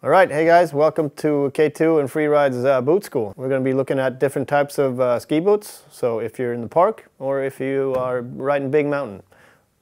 All right, hey guys, welcome to K2 and Freeride's uh, boot school. We're going to be looking at different types of uh, ski boots. So if you're in the park or if you are riding big mountain,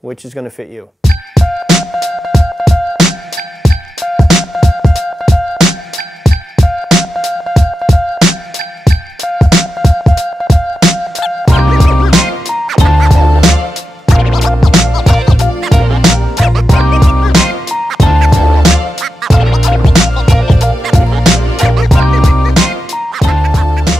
which is going to fit you.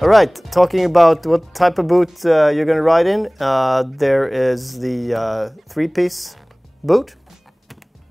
All right, talking about what type of boot uh, you're going to ride in, uh, there is the uh, three-piece boot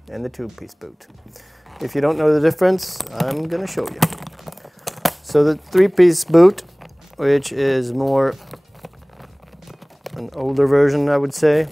and the two-piece boot. If you don't know the difference, I'm going to show you. So the three-piece boot, which is more an older version, I would say,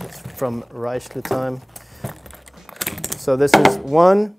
it's from Raichle time. So this is one,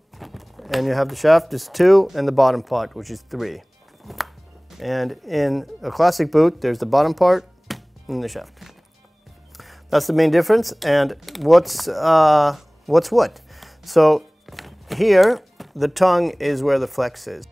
and you have the shaft is two, and the bottom part, which is three. And in a classic boot, there's the bottom part and the shaft. That's the main difference. And what's, uh, what's what? So here, the tongue is where the flex is.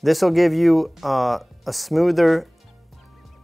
This will give you uh, a smoother,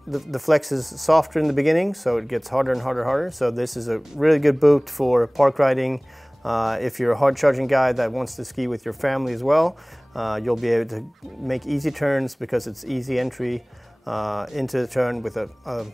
the, the flex is softer in the beginning, so it gets harder and harder harder. So this is a really good boot for park riding. Uh, if you're a hard charging guy that wants to ski with your family as well, uh, you'll be able to make easy turns because it's easy entry uh, into the turn with a, a,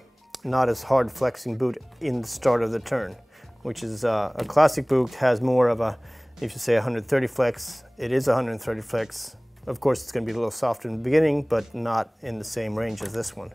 not as hard flexing boot in the start of the turn, which is uh, a classic boot has more of a, if you say 130 flex, it is 130 flex. Of course, it's going to be a little softer in the beginning, but not in the same range as this one.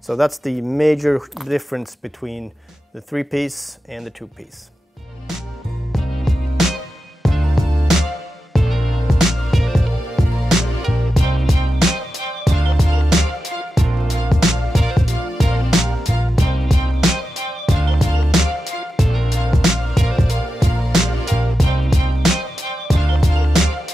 So that's the major difference between the three-piece and the two-piece.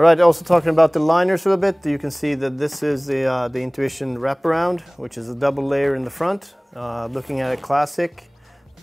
All right, also talking about the liners a little bit, you can see that this is the, uh, the Intuition wraparound, which is a double layer in the front. Uh, looking at a classic,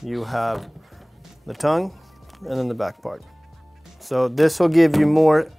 you have the tongue and then the back part. So this will give you more,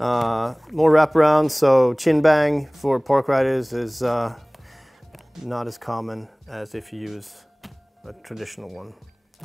uh, more wraparound, so shin bang for park riders is uh, not as common as if you use a traditional one.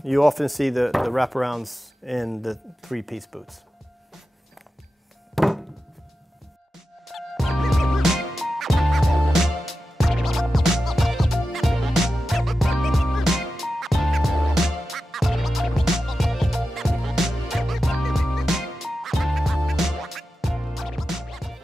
You often see the, the wraparounds in the three-piece boots.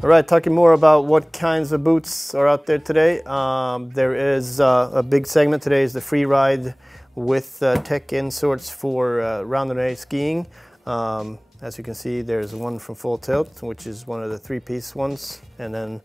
All right, talking more about what kinds of boots are out there today. Um, there is uh, a big segment today is the free ride with uh, tech inserts for uh, randonnée skiing. Um, as you can see, there's one from Full Tilt, which is one of the three-piece ones, and then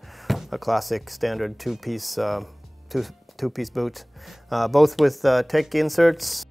a classic standard two-piece uh, two, two-piece boot, uh, both with uh, tech inserts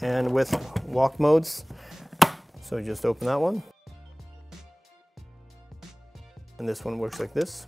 and with walk modes. So just open that one. And this one works like this.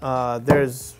Uh, there's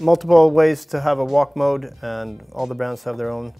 multiple ways to have a walk mode and all the brands have their own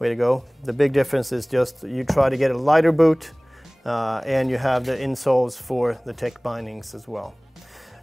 way to go. The big difference is just you try to get a lighter boot uh, and you have the insoles for the tech bindings as well.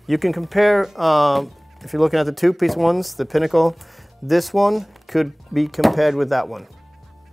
You can compare, um, if you're looking at the two-piece ones, the Pinnacle, this one could be compared with that one.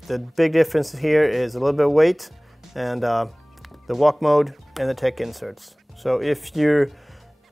The big difference here is a little bit of weight and uh, the walk mode and the tech inserts. So if you're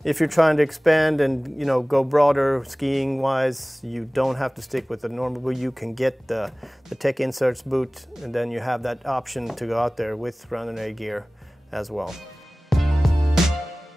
if you're trying to expand and you know go broader skiing wise, you don't have to stick with the normal boot. You can get the, the tech inserts boot and then you have that option to go out there with randonnée gear as well.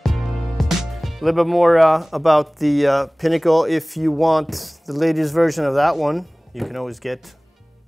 A little bit more uh, about the uh, Pinnacle. If you want the latest version of that one, you can always get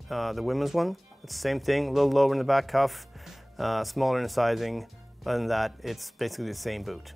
uh, the women's one. It's the same thing, a little lower in the back cuff, uh, smaller in sizing. Other than that, it's basically the same boot.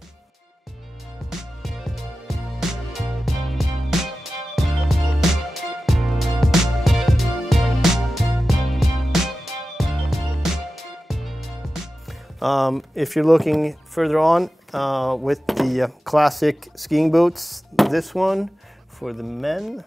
Um, if you're looking further on uh, with the uh, classic skiing boots, this one for the men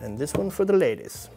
and this one for the ladies.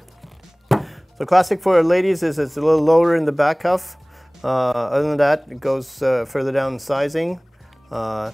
So classic for ladies is it's a little lower in the back cuff. Uh, other than that, it goes uh, further down in sizing. Uh,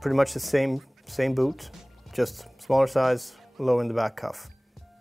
pretty much the same, same boot, just smaller size, low in the back cuff.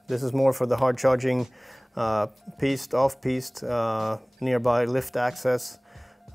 This is more for the hard charging uh, piste, off piste, uh, nearby lift access.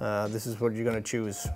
Uh, this is what you're going to choose.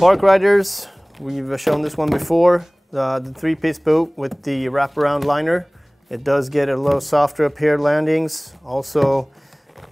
Park Riders, we've shown this one before. Uh, the three-piece boot with the wraparound liner. It does get a little softer up here landings. Also,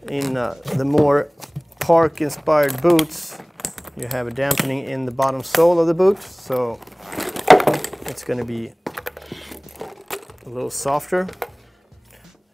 in uh, the more park-inspired boots, you have a dampening in the bottom sole of the boot, so it's going to be a little softer,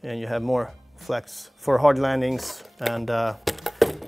and you have more flex for hard landings and uh,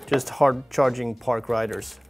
just hard charging park riders.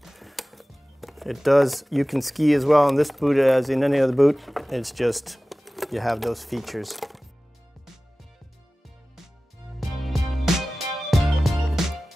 It does, you can ski as well in this boot as in any other boot. It's just, you have those features.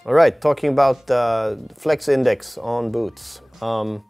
All right, talking about uh, flex index on boots. Um,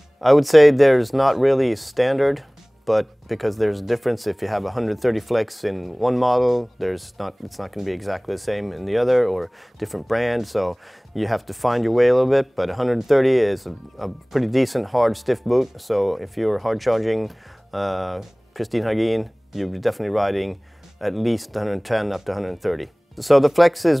I would say there's not really standard but because there's a difference if you have 130 flex in one model, there's not, it's not going to be exactly the same in the other or different brand, so you have to find your way a little bit, but 130 is a, a pretty decent hard stiff boot, so if you're hard charging uh, Christine Hagin, you'll be definitely riding at least 110 up to 130. So the flex is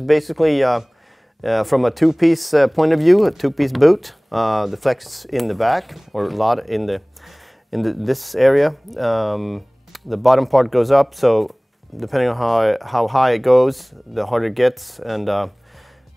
basically uh, uh, from a two-piece uh, point of view, a two-piece boot. Uh, the flex in the back, or a lot in the in the, this area. Um, the bottom part goes up, so depending on how, how high it goes, the harder it gets, and uh,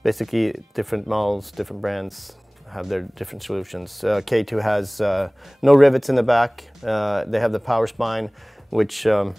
basically different models, different brands have their different solutions. Uh, K2 has uh, no rivets in the back. Uh, they have the power spine, which um,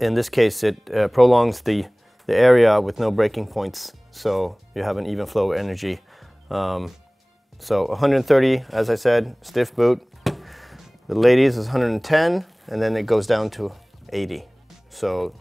in this case it uh, prolongs the, the area with no breaking points, so you have an even flow of energy. Um, so 130, as I said, stiff boot, the ladies is 110 and then it goes down to 80. So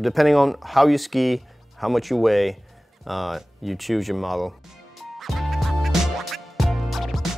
depending on how you ski, how much you weigh, uh, you choose your model.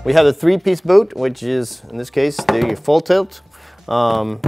We have the three-piece boot, which is, in this case, the full tilt. Um,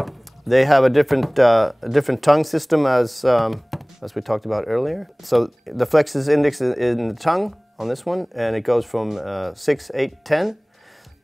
they have a different, uh, a different tongue system as, um, as we talked about earlier. So the flex is indexed in the tongue on this one, and it goes from uh, 6, 8, 10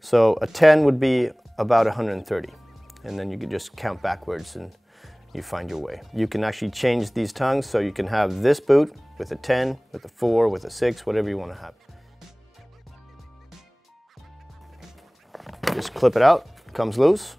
so a 10 would be about 130. And then you could just count backwards and you find your way. You can actually change these tongues so you can have this boot with a 10, with a 4, with a 6, whatever you want to have. Just clip it out, comes loose.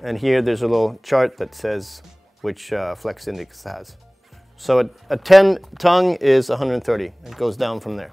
And here there's a little chart that says which uh, flex index has. So a, a 10 tongue is 130. It goes down from there.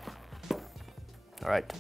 All right.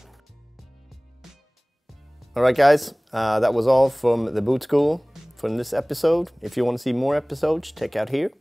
All right, guys, uh, that was all from the Boot School from this episode. If you want to see more episodes, check out here.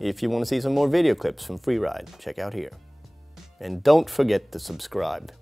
If you want to see some more video clips from Freeride, check out here. And don't forget to subscribe.